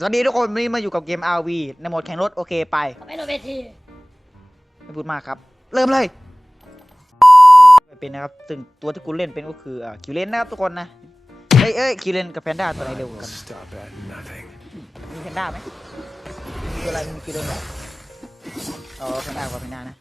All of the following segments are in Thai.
สวัสดีทุกคนวันนี้มาอยู่กับเกม RV ในโหมดแข่งรถโอเคไปไม่โดนเวทีไม่พูดมากครับ เริ่มเลยเป็นนะครับซึ่งตัวที่กูเล่นเป็นก็คืออ่าคิวเลนนะครับทุกคนนะเอ้ยเอ้ยคิวเลนกับแพนด้าตัวไหนเร็วกว่ากัน Stop at nothing. มีแพนด้าไหมมีตัวอะไรมีคิวเลนไหมอ๋อแพนด้ากว่าแพนด้านะ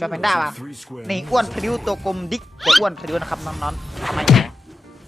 ชอบแพนด้าป่ะ Three square นี่อ้วนพริ้วตัวกลมดิ๊กแต่อ้วนพริ้วนะครับน้องๆทำไมหรอ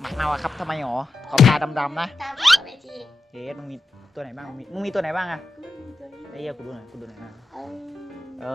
หมักเนาอะครับทำไมหรอขอบตาดำๆนะ ตามที่โดน เวทีเอ๊ะมึงมีตัวไหนบ้างมึงมีมึงมีตัวไหนบ้างอะไอ้เหี้ยกูดูหน่อยกูดูหน่อยนะเอ้ยเอ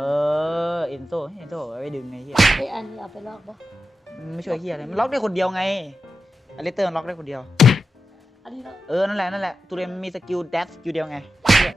อเอ็นโซเอ็นโซเอาไปดึงไงเฮียเอ้ยอันนี้เอาไปลอกปะไม่ช่วยเฮียเลยมันล็อกได้คนเดียวไงอลิเตอร์มันล็อกได้คนเดียว อันนี้ลอกเออ นั่นแหละ นั่นแหละตัวเรียนมันมีสกิลแดสสกิลเดียวไงเหี้ย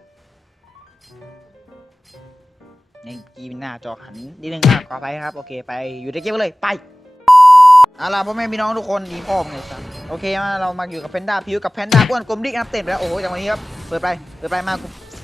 นี่กีหน้าจอหันนิดนึงอะขออภัยครับ โอเค ไป อยู่ในเกมกันเลย ไป เอาล่ะพ่อแม่พี่น้องทุกคนดีพ่อมเลยสัสโอเคมาเรามาอยู่กับแพนด้าพิวกับแพนด้าอ้วนกลมดิ๊กนะครับเต้นไปแล้วโอ้โหจังหวะนี้ครับเปิดไปเปิดไปมา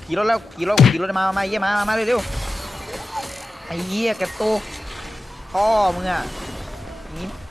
ขี่รถแล้วขี่รถขี่รถมามาเยี่ยมามามาเร็วๆไอ้เหี้ยกระตุกพ่อมึงอะ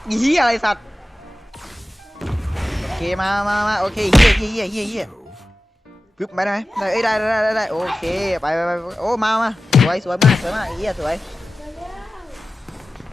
นี่เหี้ยอะไรสัตว์โอเคมามามาโอเคเฮียเฮียเฮียเฮียเฮียปึ๊บไปได้ไหมได้ได้ได้ได้โอเคไปไปไปโอ้มามาสวยสวยมากสวยมากเฮียสวย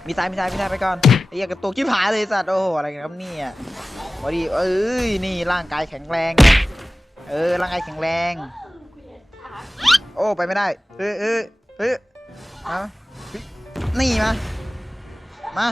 มีสายมีสายมีสายไปก่อน เฮียกระตุกชิบหายเลยสัตว์โอ้โหอะไรกันครับเนี่ยพอดีเอ้ยนี่ร่างกายแข็งแรงเออร่างกายแข็งแรง โอ้ไปไม่ได้เออเออเออมาเฮ้ยนี่มามา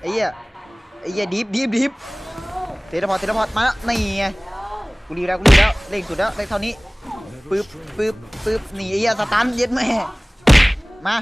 ไอ้เหี้ยไอ้เหี้ยดิฟดิฟดิฟเทเลพอร์ตเทเลพอร์ตมาแล้วนี่ไงกูรีบแล้วกูรีบแล้วเร่งสุดแล้วเร่งเท่านี้ปึ๊บปึ๊บปึ๊บหนีไอ้เหี้ยสตันเย็ดแม่มา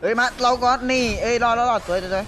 เฮ้ยมาเราก่อนนี่เอ้ยรอรอรอสวยสวย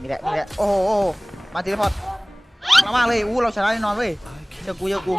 นี่แหละนี่แหละโอ้โหโอ้โหมาทเลพอร์ตมากเลยอู้เราชนะแน่นอนเว้ยเจ้ากูเจ้ากู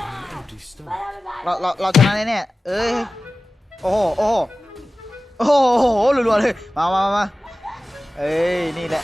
เราเราเราชนะแน่ๆเอ้ยโอ้โหโอ้โหโอ้โหโอ้โหรัวๆเลยมามามาเอ้ยนี่แหละ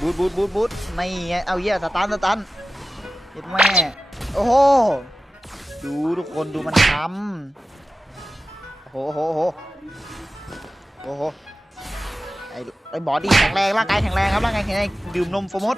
บูทบูทบูทบูทนี่ไงเอาเหี้ยสตันสตันเย็ดแม่โอ้โหดูทุกคนดูมันทำโอ้โหโอ้โหโอ้โห ไอ้บอดี้แข็งแรงร่างกายแข็งแรงครับร่างกายแข็งแรงดื่มนมโฟมด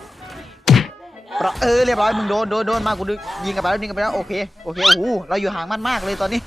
เออเรียบร้อยมึงโดนโดนโดนมากูยิงกันไปแล้วยิงกันไปแล้วโอเคโอเคโอ้โหเราอยู่ห่างมันมากเลยตอนนี้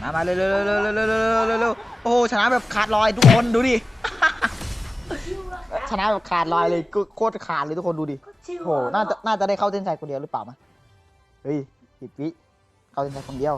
มามาเร็วเร็วเร็วเร็วเร็วเร็วเร็วโอ้ชนะแบบขาดลอยทุกคนดูดิชนะแบบขาดลอยเลยโคตรขาดเลยทุกคนดูดิโอ้โหน่าจะน่าจะได้เข้าเส้นชัยคนเดียวหรือเปล่ามั้ยเฮ้ยสิบวิเข้าเส้นชัยคนเดียว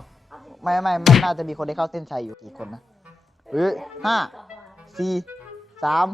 ไม่ไม่ไม่น่าจะมีคนได้เข้าเส้นชัยอยู่กี่คนนะเฮ้ยห้า สี่สาม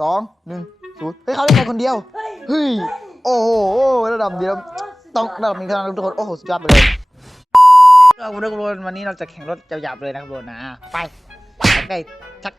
สองหนึ่งศูนย์เฮ้ยเข้าเส้นชัยคนเดียวเฮ้ยโอ้โหระดับเดียวต้องระดับนี้เท่านั้นทุกคนโอ้โหสุดยอดไปเลยเราทุกคนวันนี้เราจะแข่งรถยาวๆเลยนะครับทุกคนนะไปใกล้ชัก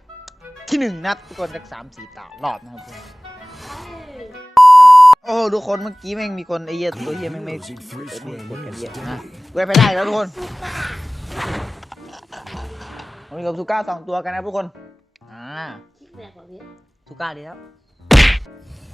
ที่หนึ่งนะครับทุกคนสักสามสี่ตารอบนะครับทุกคนโอ้ทุกคนเมื่อกี้แม่งมีคนไอ้เหี้ยตัวเหี้ยแม่งไม่ Those eat three เออ square มีกดกัน meals เหี้ย daily. นะเว้ยไปได้แล้วทุกคนผมมีกับทูก้าสองตัวกันนะทุกคน อ่าคิดแรงกว่านี้ทูก้าดีแล้ว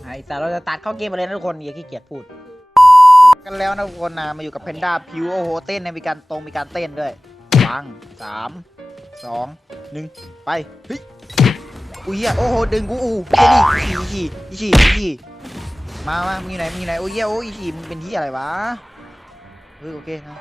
ไอ้แต่เราจะตัดเข้าเกมไปเลยนะทุกคนอย่าขี้เกียจพูด กันแล้วนะทุกคนนะมาอยู่กับเพนด้าพิวโอ้โหเต้นนะมีการตรงมีการเต้นด้วยวางสามสองหนึ่งไปเฮ้ยอุ้ยเหี้ยโอ้โหดึงกูอู้เจนี่อีฉี่อีฉี่อีฉี่มามามีไหนมีไหนโอ้ยเหี้ยโอ้ยอีฉี่มึงเป็นที่อะไรวะเฮ้ยโอเคนะ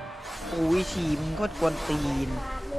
โอ้ยอีฉี่มึงโคตรกวนตีนโอ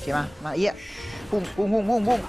เคมา มาเอี้ยพุ่งพุ่งพุ่งพุ่งพุ่ง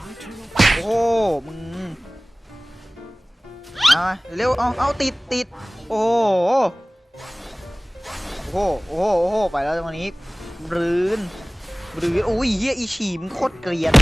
โอ้มึงเอามาเร็วเอาเอาติดติดโอ้โหโอ้โหโอ้โหไปแล้วตรงนี้บรืนบรืนโอ้ยเหี้ยอีฉีมโคตรเกลียน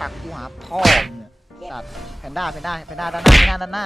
ปักกูหาพ่อมึงอะสัตว์แพนด้าแพนด้าแพนด้าด้านหน้าแพนด้าด้านหน้า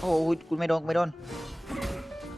โอ้โหกูไม่โดนกูไม่โดน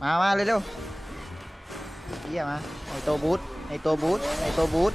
มามาเร็วๆเหี้ยมาไอโตบูท ไอตัวบูทไอตัวบูท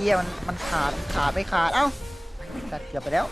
เหี้ยมันมันขาดขาดไม่ขาดเอ้าสัตว์เกือบไปแล้ว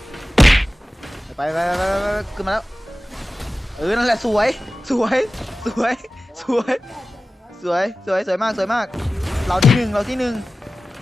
ไปไปไปไปไปไปขึ้นมาแล้วเออนั่นแหละสวย สวย สวย สวย สวย สวย สวยมาก สวยมาก เราที่หนึ่งเราที่หนึ่ง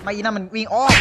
มาอีนั่นมันวิ่งอ้อม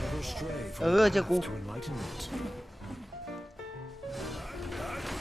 Never stray from Ừ, the chưa path cu. to enlightenment.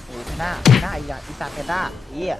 โอ้แพนด้าแพนด้าอีกอีสัตว์แพนด้าเฮีย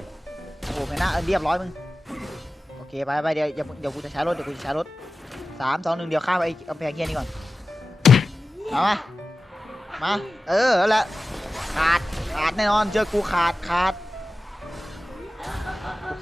โอ้แพนด้าเออเรียบร้อยมึง เคไปไปเดี๋ยวเดี๋ยวเดี๋ยวกูจะใช้รถเดี๋ยวกูจะใช้รถสามสองหนึ่งเดี๋ยวข้ามไปไอ้กำแพงเฮียนี่ก่อนเอามามาเออแหละขาดขาดแน่นอนเจอกูขาดขาด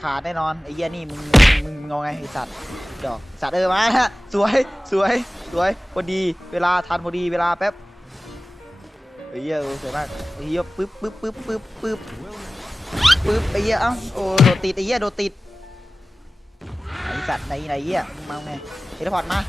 ขาดแน่นอนไอ้เหี้ยนี่มึงมึงงอไงไอ้สัตว์ดอกสัตว์เออมาฮะสวยสวยสวยพอดีเวลาทันพอดีเวลาแป๊บไอ้เหี้ยเออสวยมากไอ้เหี้ยปึ๊บปึ๊บปึ๊บปึ๊บปึ๊บปึ๊บไอ้เหี้ยเอ้าโอ้โดดติดไอ้เหี้ยโดดติด สัตว์ไหนไหนเหี้ยมึงมาไงเทเลพอร์ตมา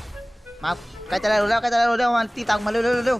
มาใกล้จะได้รู้แล้วใกล้จะได้รู้แล้วมันตีตังค์มาเร็วเร็วเร็วเร็ว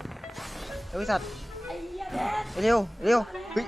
เร็วไอ้สัตว์ไอ้เหี้ยแดนเร็วเร็วเฮ้ย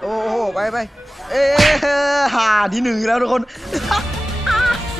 โอ้โหไปไปเอ้หาที่หนึ่งแล้วทุกคน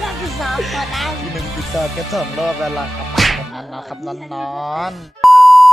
รอบที่สองก่อนนะที่หนึ่งติดต่อกันสองรอบแล้วล่ะครับนอนนะครับนอนนอน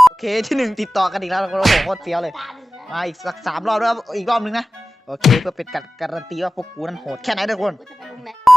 โอเคที่หนึ่งติดต่อกันอีกแล้วทุกคนโอ้โหโคตรเฟี้ยวเลยตาหนึ่งนะมาอีกสักสามรอบแล้วอีกรอบหนึงนะโอเคเพื่อเป็นการการันตีว่าพวกกูนั้นโหดแค่ไหนทุกคนกูจะไปลงแ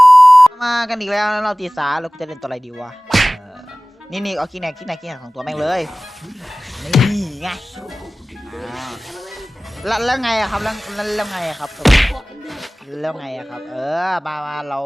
มากันอีกแล้วเราตีสาแล้วกูจะเล่นตัวอะไรดีวะเออนี่นี่เอาขี้แนกขี้แนกขี้แนกของตัวแม่งเลยนี่ไงอ่าแล้วแล้วไงอะครับแล้วแล้วแล้วไงอะครับแล้วไงอะครับ เออมามาเรา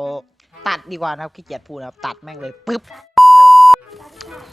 ตัดดีกว่านะครับขี้เกียจพูดนะครับตัดแม่งเลยปึ๊บ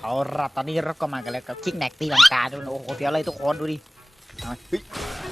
เอาละตอนนี้เราก็มากันแล้วกับคิกแนกตีลังกาด้วยนะโอ้โหเสียวเลยทุกคนดูดิเอาเฮ้ย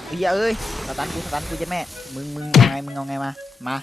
เฮ้ยเอ้ยสตันกูสตันกูจะแม่มึงมึงเอาไงมึงเอาไงมามา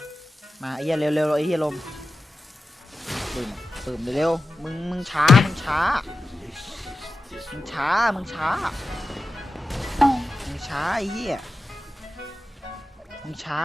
มาไอ้เหี้ยเร็วเร็วไอ้เหี้ยลมปึ่มปึ่มเร็วๆมึงมึงช้ามึงช้ามึงช้ามึงช้ามึงช้าไอ้เหี้ยมึงช้า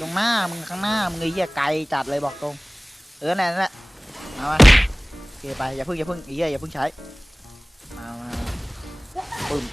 ตรงหน้ามึงข้างหน้ามึงไอ้เหี้ยไกลจัดเลยบอกตรง เออนั่นแหละมามาโอเคไปอย่าเพิ่งอย่าเพิ่งไอ้เหี้ยอย่าเพิ่งใช้มามาปึ้ม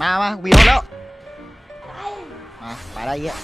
มามาวีรถแล้วมาไปได้เหี้ย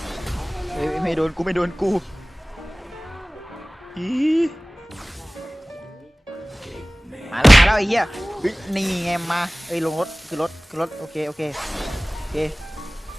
เฮ้ยไม่โดนกูไม่โดนกูอีมาแล้วมาแล้วไอ้เหี้ยเฮ้ยนี่ไงมาเอ้ยลงรถคือรถคือรถโอเคโอเคโอเค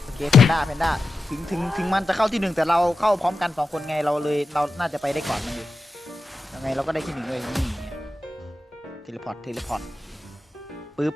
โอเคเพนด้าเพนด้าถึงถึงถึงมันจะเข้าที่หนึ่งแต่เราเข้าพร้อมกันสองคนไงเราเลยเราน่าจะไปได้ก่อนมันอยู่ยังไงเราก็ได้ที่หนึ่งเลยนี่เทเลพอร์ตเทเลพอร์ตปึ๊บ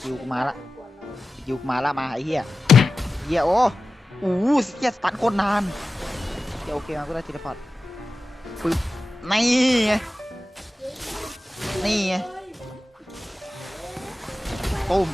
คิวกูมาละคิวกูมาละมาไอ้เหี้ยเหี้ยโอ้ อ้โหเหี้ยสตันโคตรนานเดี๋ยวโอเคมาก็ได้ทเลพอร์ตปึ๊บนี่ไงนี่ไงปุ้ม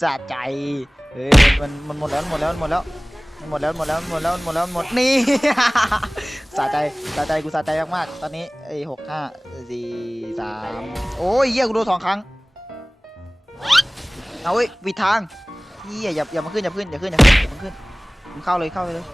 สะใจเฮ้ยมันมันหมดแล้วมันหมดแล้วมันหมดแล้วมันหมดแล้วหมดแล้วหมดแล้วหมดแล้วหมดนี่สะใจสะใจกูสะใจมากๆตอนนี้ไอ้หกห้าสี่สามโอ้ยเหี้ยกูโดนสองครั้ง เอาเว้ยปิดทางเียอย่าอย่ามาขึ้นอย่าขึ้นอย่าขึ้นอย่าขึ้นอย่ามาขึ้นมึงเข้าเลยเข้าไปเลย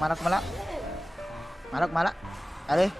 มาแล้วมาแล้วมาแล้วมาแล้วเอาเลย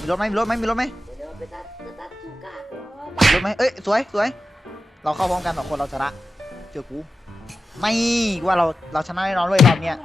มีรถไหมมีรถไหมมีรถไหมมีร์ก่อนรู้ไหมเอ้ยสวยสวยเราเข้าพร้อมกันสองคนเราชนะเจอกูไม่ว่าเราเราชนะแน่นอนเลยรอบเนี้ย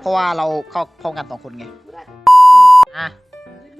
เพราะว่าเราเข้าพร้อมกันสองคนไงอะ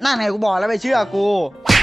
นั่นไงกูบอกแล้วไม่เชื่อกู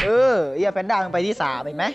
เออเอียแพนด้ามึงไปที่สามเห็นไหม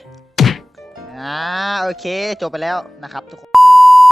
อ่าโอเคจบไปแล้วนะครับทุกคน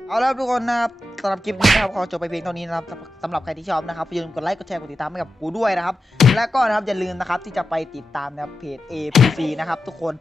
เอาละทุกคนนะครับสำหรับคลิปนี้นะครับขอจบไปเพียงเท่านี้นะครับสำหรับใครที่ชอบนะครับอย่าลืมกดไลค์กดแชร์กดติดตามให้กับกูด้วยนะครับ แล้วก็นะครับอย่าลืมนะครับที่จะไปติดตามนะครับเพจ APC นะครับทุกคน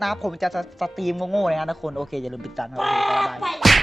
นะผมจะสตรีมโง่ๆนะทุกคนโอเคอย่าลืมติดตามครับบ๊ายบาย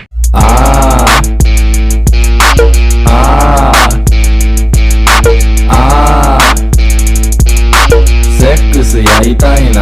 セックスやりたいな